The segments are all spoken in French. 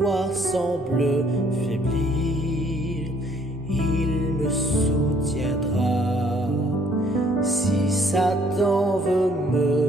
foi semble faiblir, il me soutiendra. Si Satan veut me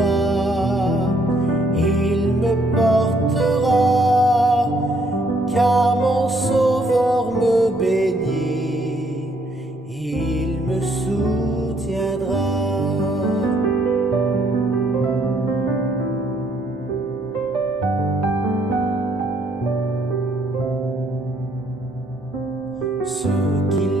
So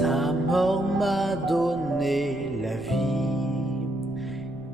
Sa mort m'a donné la vie,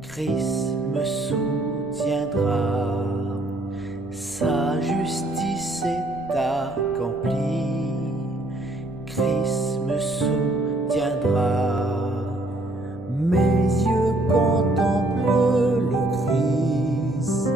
Christ me soutiendra, sa justice est accomplie, Christ me soutiendra. Mes yeux contemplent le Christ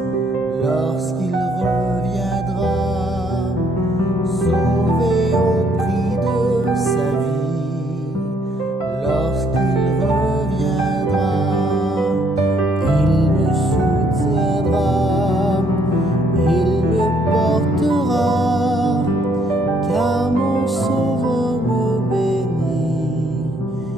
lorsqu'il reviendra.